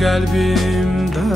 qəlbimdə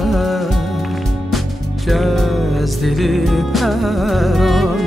gəzdirib hər an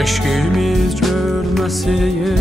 Eşqimiz görməsin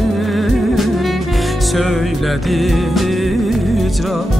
söylədi hicran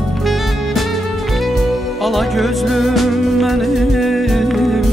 Ala gözlüm mənim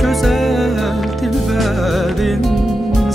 gözəl dilbərim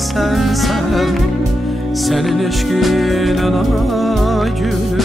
sənsən Sənin eşqinə gülüm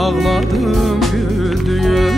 Ağladım güldüm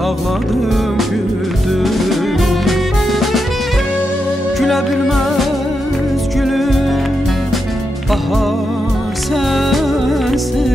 Ağladım güldüm Gülebilmez gülüm Bahar sensin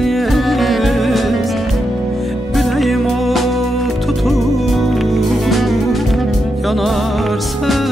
Yüreğim o tutup Yanar sensiz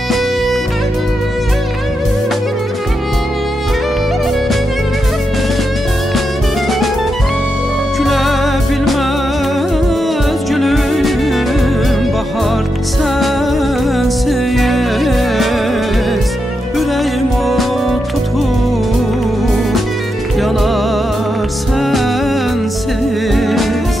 sensiz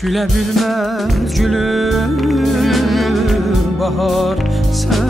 Gülebilmez gülüm bahar sensiz.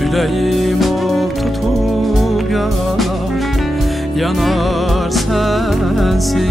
Yüreğim o tutup yanar Yanar sensiz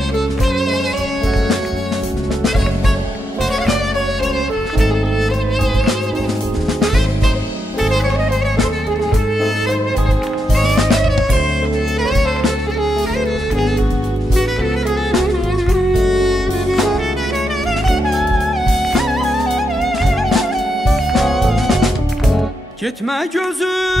Gitme gözümle